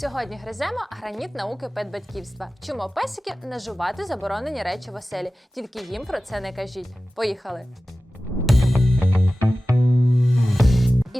Сьогодні гриземо граніт науки педбатьківства. Вчимо песиків не жувати заборонені речі в оселі. Тільки їм про це не кажіть. Поїхали!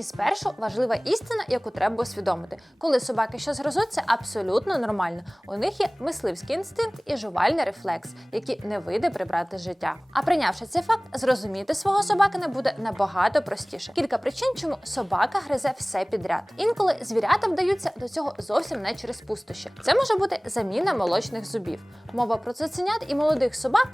І спершу важлива істина, яку треба усвідомити. Коли собаки щось гризуть, це абсолютно нормально. У них є мисливський інстинкт і жувальний рефлекс, які не вийде прибрати з життя. А прийнявши цей факт, зрозуміти свого собакина буде набагато простіше. Кілька причин, чому собака гризе все підряд. Інколи звірята вдаються до цього зовсім не через пустощі. Це може бути заміна молочних зубів. Мова про цуценят і молодих собак,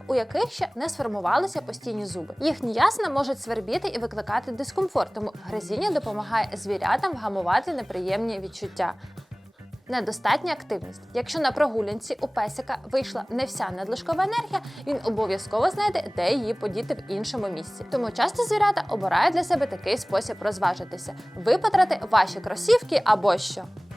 у яких ще не сформувалися постійні зуби. Їхні ясна можуть свербіти і викликати дискомфорт, тому гризіння допомагає звірятам вгамувати неприємні відчуття. Недостатня активність. Якщо на прогулянці у песика вийшла не вся надлишкова енергія, він обов'язково знайде, де її подіти в іншому місці. Тому часто звірята обирають для себе такий спосіб розважитися: випатрати ваші кросівки або що.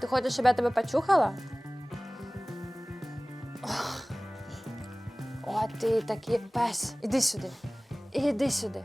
Ти хочеш, щоб я тебе почухала? О, ти такий пес. Іди сюди. Іди сюди.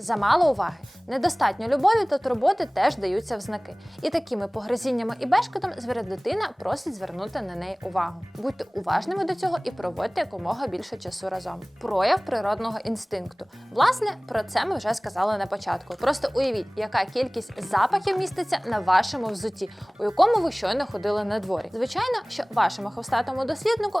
Замало уваги, недостатньо любові та турботи теж даються в знаки. І такими погризіннями і бешкотом звіря-дитина просить звернути на неї увагу. Будьте уважними до цього і проводьте якомога більше часу разом. Прояв природного інстинкту. Власне, про це ми вже сказали на початку. Просто уявіть, яка кількість запахів міститься на вашому взутті, у якому ви щойно ходили на дворі. Звичайно, що вашому хвостатому досліднику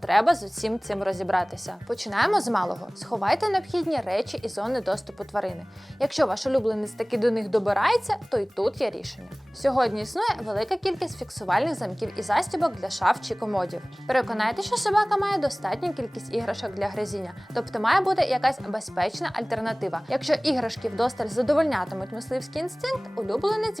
треба з усім цим розібратися. Починаємо з малого. Сховайте необхідні речі і зони доступу тварини. Якщо ваш улюбленець таки до них добирається, то й тут є рішення. Сьогодні існує велика кількість фіксувальних замків і застібок для шаф чи комодів. Переконайте, що собака має достатню кількість іграшок для гризіння, тобто має бути якась безпечна альтернатива. Якщо іграшки вдосталь задовольнятимуть мисливський інстинкт, улюбленець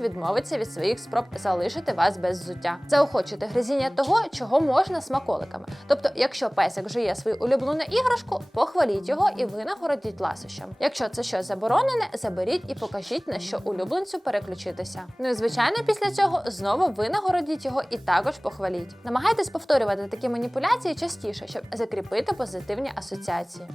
відмовиться від своїх спроб залишити вас без взуття. Заохочуйте гризіння того, чого можна смаколиками. Тобто, якщо песик жує свою улюблену іграшку, похваліть його і ви нагородіть ласощам. Якщо це щось заборонене, заберіть і покажіть на що улюбленцю переключитися. Ну і звичайно, після цього знову винагородіть його і також похваліть. Намагайтесь повторювати такі маніпуляції частіше, щоб закріпити позитивні асоціації.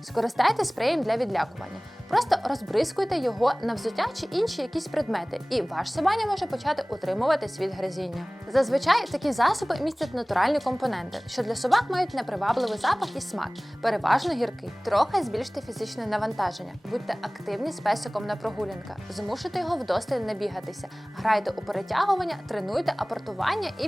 Скористайтесь спреєм для відлякування. Просто розбризкуйте його на взуття чи інші якісь предмети, і ваш собаня може почати утримуватись від гризіння. Зазвичай такі засоби містять натуральні компоненти, що для собак мають непривабливий запах і смак, переважно гіркий. Трохи збільште фізичне навантаження, будьте активні з песиком на прогулянках, змушуйте його вдосталь не бігатися, грайте у перетягування, тренуйте апортування і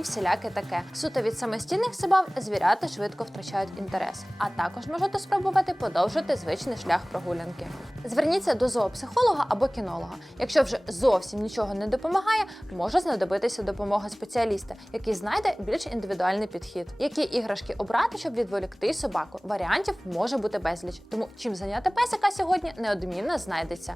всіляке таке. Суто від самостійних собак звірята швидко втрачають інтерес, а також можете спробувати подовжити звичний шлях прогулянки. Зверніться до зоопсихолога або кінолога. Якщо вже зовсім нічого не допомагає, може знадобитися допомога спеціаліста, який знайде більш індивідуальний підхід. Які іграшки обрати, щоб відволікти собаку? Варіантів може бути безліч. Тому чим зайняти песика сьогодні неодмінно знайдеться.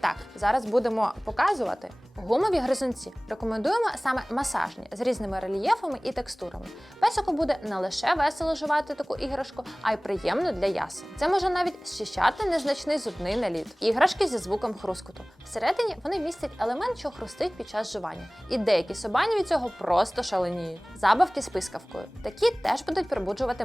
Так, зараз будемо показувати. Гумові гризунці рекомендуємо саме масажні з різними рельєфами і текстурами. Песику буде не лише весело жувати таку іграшку, а й приємно для ясен. Це може навіть щищати незначний зубний наліт. Іграшки зі звуком хрускоту. Всередині вони містять елемент, що хрустить під час жування. І деякі собані від цього просто шаленіють. Забавки з пискавкою. Такі теж будуть пробуджувати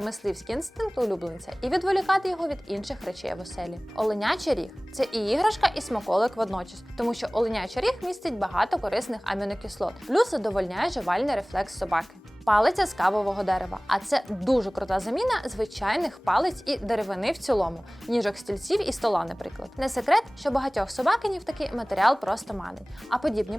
мисливський інстинкт улюбленця і відволікати його від інших речей оселі. Оленячий ріг це і іграшка, і смаколик водночас, тому що оленячий ріг містить багато корисних амінокислот, плюс задовольняє жувальний рефлекс собаки. Палиця з кавового дерева, а це дуже крута заміна звичайних палиць і деревини в цілому, ніжок стільців і стола, наприклад. Не секрет, що багатьох собакинів такий матеріал просто манить, а подібні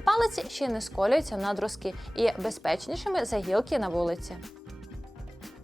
палиці ще не сколюються на друзки і безпечнішими за гілки на вулиці.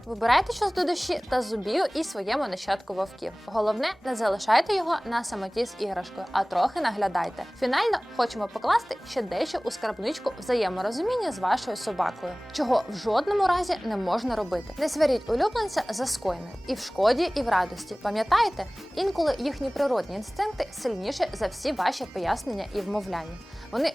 Вибирайте щось до душі та зубів і своєму нащадку вовків. Головне, не залишайте його на самоті з іграшкою, а трохи наглядайте. Фінально хочемо покласти ще дещо у скарбничку взаєморозуміння з вашою собакою, чого в жодному разі не можна робити. Не сваріть улюбленця за скоєне і в шкоді, і в радості. Пам'ятаєте, інколи їхні природні інстинкти сильніші за всі ваші пояснення і вмовляння. Вони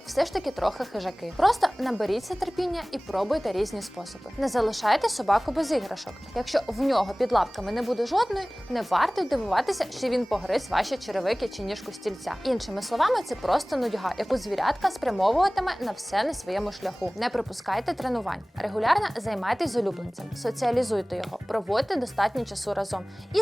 все ж таки трохи хижаки. Просто наберіться терпіння і пробуйте різні способи. Не залишайте собаку без іграшок. Якщо в нього під лапками не буде жодної, не варто дивуватися, що він погриз ваші черевики чи ніжку стільця. Іншими словами, це просто нудьга, яку звірятка спрямовуватиме на все на своєму шляху. Не припускайте тренувань. Регулярно займайтесь з улюбленцем, соціалізуйте його, проводьте достатньо часу разом і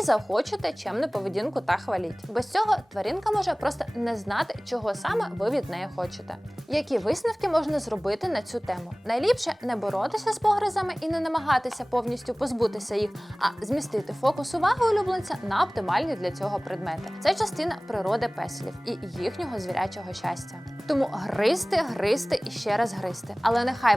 заохочуйте чемну поведінку та хваліть. Без цього тваринка може просто не знати, чого саме ви від неї хочете. Які висновки можна зробити на цю тему? Найліпше не боротися з погризами і не намагатися повністю позбутися їх, а змістити фокус уваги улюбленця на оптимальні для цього предмети. Це частина природи песелів і їхнього звірячого щастя. Тому гризти, гризти і ще раз гризти. Але нехай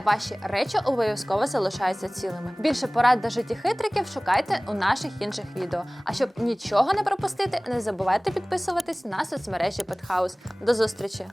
ваші речі обов'язково залишаються цілими. Більше порад та життєхитриків шукайте у наших інших відео. А щоб нічого не пропустити, не забувайте підписуватись на соцмережі Петхаус. До зустрічі!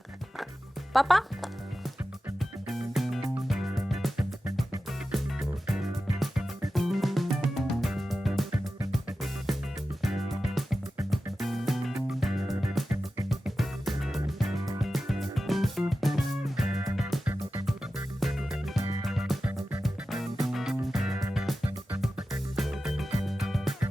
Па-па!